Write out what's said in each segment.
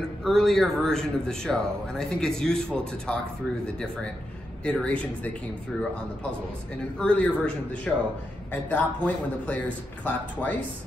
an earlier version of the show, and I think it's useful to talk through the different iterations that came through on the puzzles. In an earlier version of the show, at that point when the players clap twice,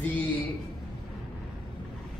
the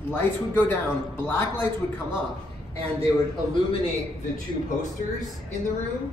lights would go down, black lights would come up, and they would illuminate the two posters in the room,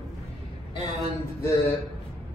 and the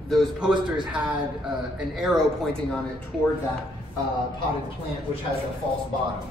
those posters had uh, an arrow pointing on it toward that uh, potted plant, which has a false bottom.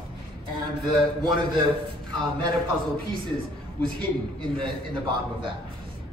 And the, one of the uh, meta puzzle pieces was hidden in the, in the bottom of that.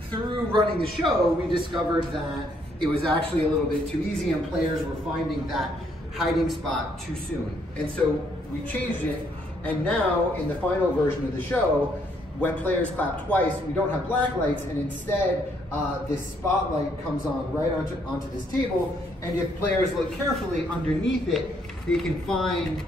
Through running the show, we discovered that it was actually a little bit too easy and players were finding that hiding spot too soon. And so we changed it, and now in the final version of the show, when players clap twice, we don't have black lights, and instead uh, this spotlight comes on right onto, onto this table, and if players look carefully underneath it, they can find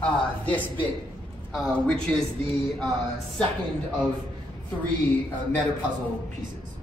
uh, this bit, uh, which is the uh, second of three uh, meta puzzle pieces.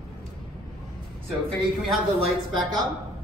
So Faye, can we have the lights back up?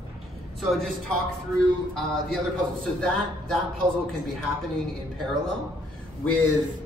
So just talk through uh, the other puzzles. So that, that puzzle can be happening in parallel with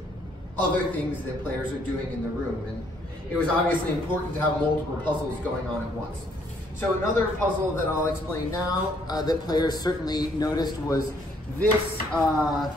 other things that players are doing in the room. And it was obviously important to have multiple puzzles going on at once. So another puzzle that I'll explain now uh, that players certainly noticed was this, uh,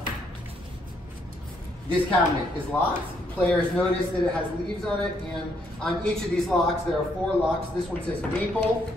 this cabinet is locked. Players notice that it has leaves on it and on each of these locks there are four locks. This one says maple,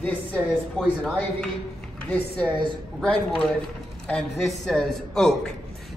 this says poison ivy, this says redwood, and this says oak.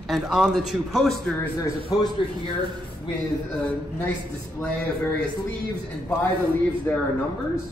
And on the two posters, there's a poster here with a nice display of various leaves, and by the leaves there are numbers.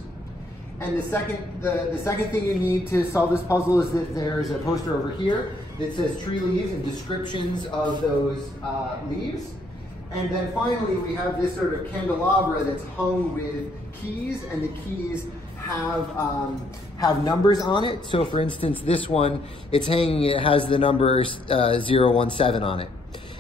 And the second, the, the second thing you need to solve this puzzle is that there's a poster over here that says tree leaves and descriptions of those uh, leaves. And then finally, we have this sort of candelabra that's hung with keys, and the keys have um, have numbers on it. So for instance, this one, it's hanging, it has the numbers uh, 017 on it.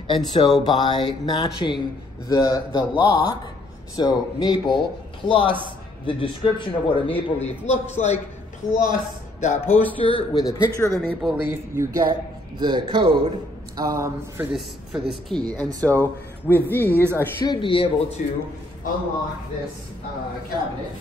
And so by matching the, the lock, so maple, plus the description of what a maple leaf looks like, plus that poster with a picture of a maple leaf, you get the code um, for this for this key. And so with these, I should be able to unlock this uh, cabinet.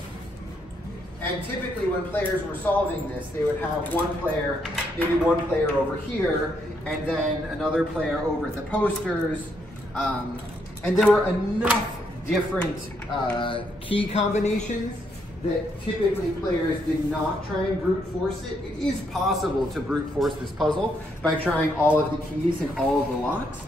And typically when players were solving this, they would have one player, maybe one player over here, and then another player over at the posters. Um, and there were enough different uh, key combinations that typically players did not try and brute force it. It is possible to brute force this puzzle by trying all of the keys and all of the locks,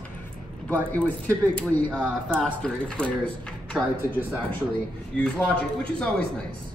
but it was typically uh, faster if players tried to just actually use logic, which is always nice.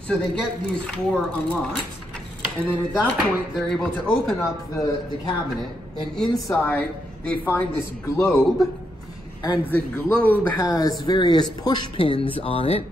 So they get these four unlocked, and then at that point, they're able to open up the, the cabinet, and inside, they find this globe, and the globe has various push pins on it,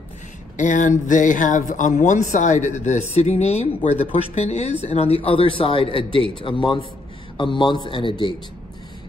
and they have on one side the city name where the push pin is, and on the other side a date, a month, a month and a date.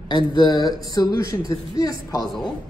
And the solution to this puzzle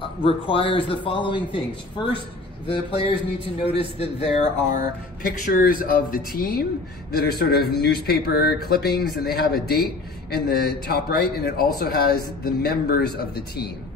uh, requires the following things. First, the players need to notice that there are pictures of the team that are sort of newspaper clippings and they have a date in the top right and it also has the members of the team.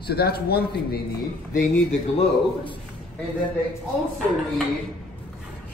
So that's one thing they need. They need the globes and then they also need,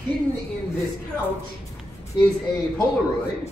hidden in this couch is a Polaroid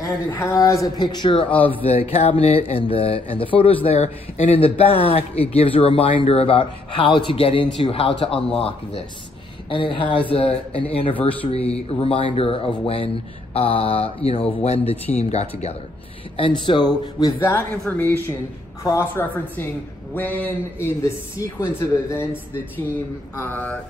and it has a picture of the cabinet and the and the photos there and in the back it gives a reminder about how to get into how to unlock this and it has a an anniversary reminder of when uh, you know of when the team got together and so with that information cross-referencing when in the sequence of events the team uh,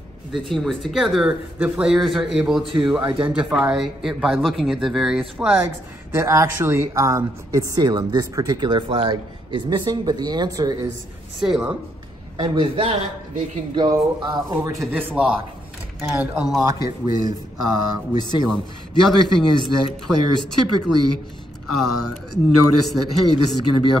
the team was together, the players are able to identify it by looking at the various flags that actually um, it's Salem. This particular flag is missing, but the answer is Salem. And with that, they can go uh, over to this lock and unlock it with, uh, with Salem. The other thing is that players typically uh, notice that, hey, this is gonna be a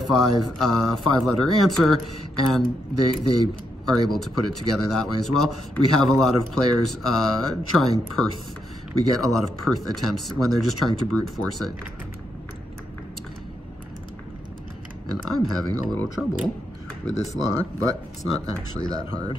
five, uh, five letter answer, and they, they are able to put it together that way as well. We have a lot of players uh, trying Perth. We get a lot of Perth attempts when they're just trying to brute force it. And I'm having a little trouble with this lock, but it's not actually that hard.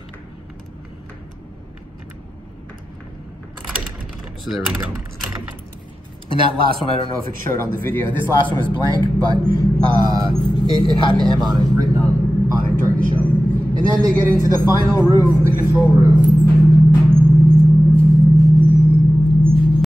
So there we go. And that last one, I don't know if it showed on the video. This last one was blank, but uh, it, it, had an M on it, written on, on it during the show. And then they get into the final room, the control room.